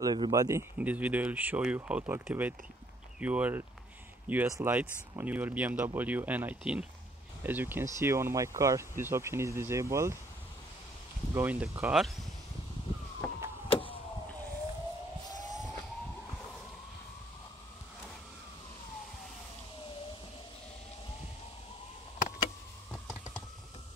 Hello everybody, in this video I'll show you how to activate your US lights on your BMW N18 as you can see on my car this option is disabled. Go in the car.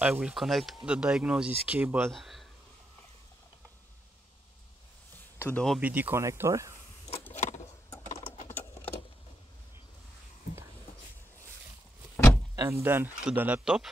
I will connect the diagnosis cable to the OBD connector. And then to the laptop.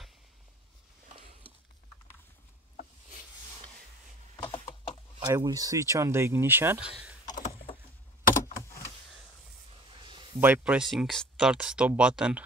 I will switch on the ignition by pressing start stop button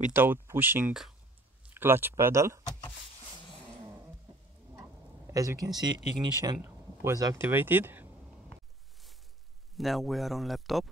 without pushing clutch pedal. As you can see ignition was activated. Now we are on laptop.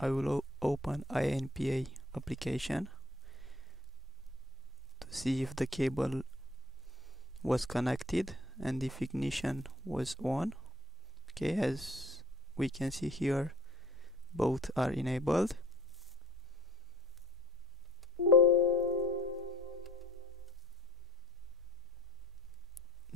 I will open INPA application to see if the cable was connected and if ignition was on. Okay as we can see here both are enabled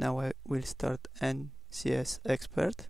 now I will start NCS expert.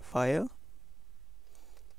File.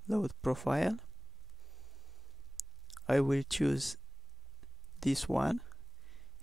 Load profile. I will choose this one.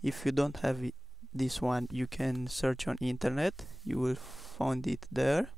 If you don't have it, this one you can search on internet. You will find it there.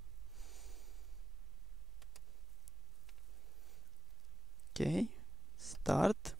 Okay start.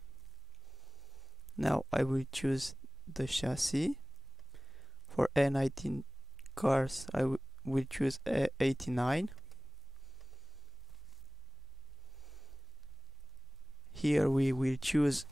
Now I will choose the chassis. For N18 cars I will choose E89 here we will choose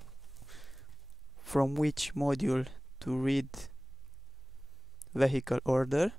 from which module to read vehicle order.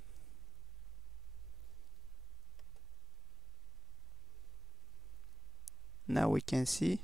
Now we can see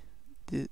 the,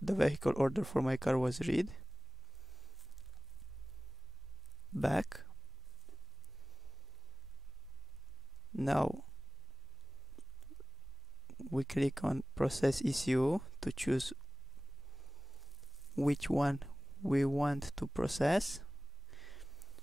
the vehicle order for my car was read back. Now we click on process ECU to choose which one we want to process.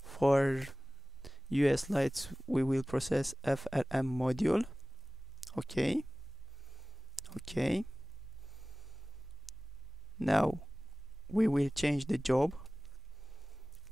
For US lights we will process FRM module. Okay. Okay. Now we will change the job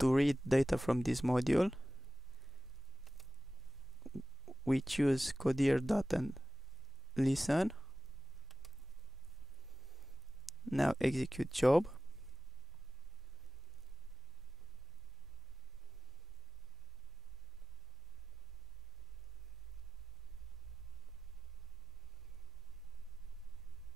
to read data from this module we choose codere dot and listen. Now execute job.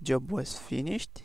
Job was finished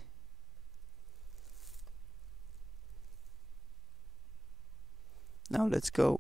now let's go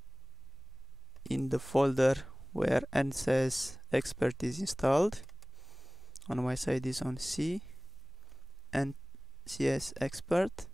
in the folder where NCS expert is installed. On my side is on C. And CS expert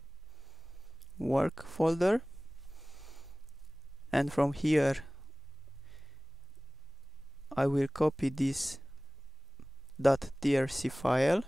work folder. And from here I will copy this .trc file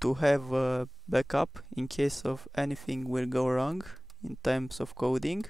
to have a backup in case of anything will go wrong in terms of coding.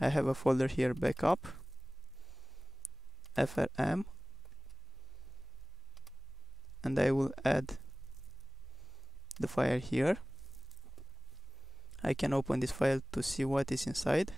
I have a folder here backup. FRM and I will add the file here. I can open this file to see what is inside.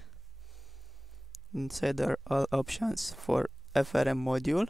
Inside are all options for FRM module.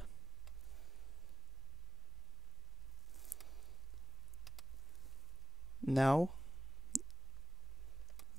Now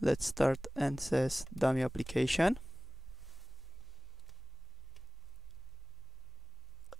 let's start NCS dummy application.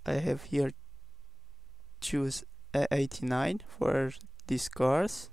I have here choose E89 for these cars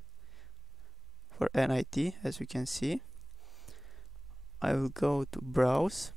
for NIT as you can see. I will go to browse.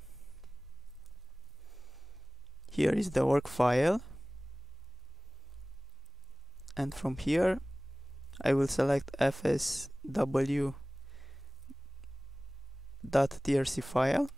Here is the work file. And from here I will select fsw .trc file.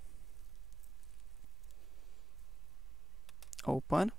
Open.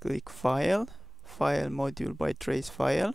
Click file. File module by trace file.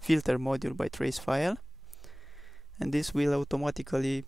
Filter module by trace file. And this will automatically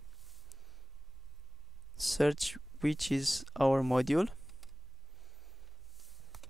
search which is our module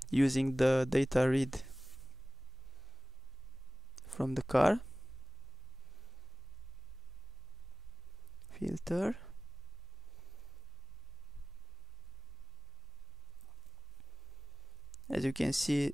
using the data read from the car filter. As you can see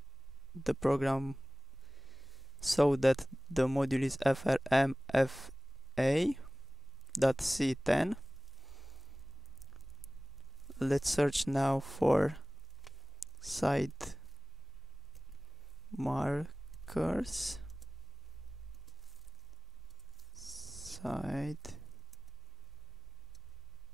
the program so that the module is frmfa.c10 let's search now for side markers. Side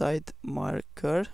side marker.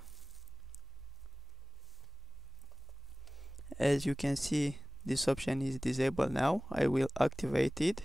As you can see this option is disabled now. I will activate it.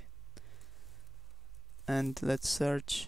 And let's search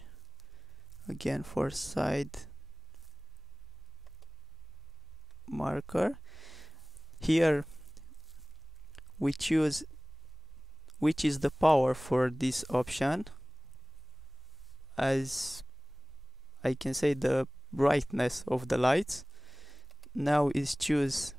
again for side marker. Here we choose which is the power for this option. As I can say the brightness of the lights. Now is choose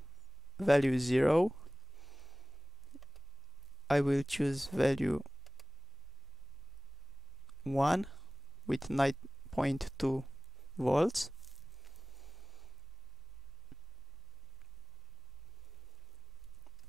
value 0 I will choose value 1 with 9.2 volts.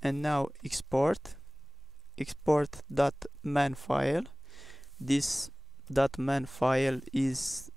And now export. Export dot man file. This dot man file is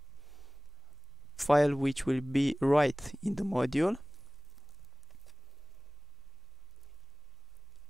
file which will be right in the module.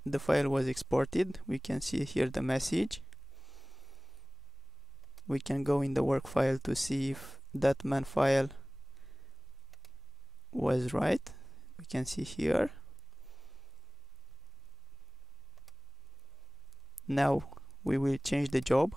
The file was exported. We can see here the message. We can go in the work file to see if that man file was right. We can see here. Now we will change the job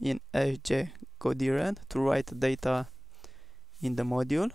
in FJ Coderend to write data in the module.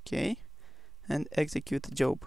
Okay. And execute job.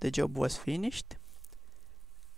The job was finished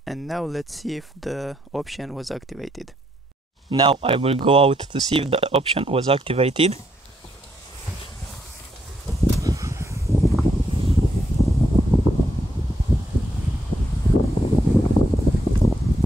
and now let's see if the option was activated. Now I will go out to see if the option was activated.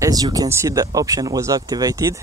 As you can see the option was activated.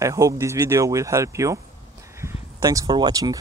I hope this video will help you. Thanks for watching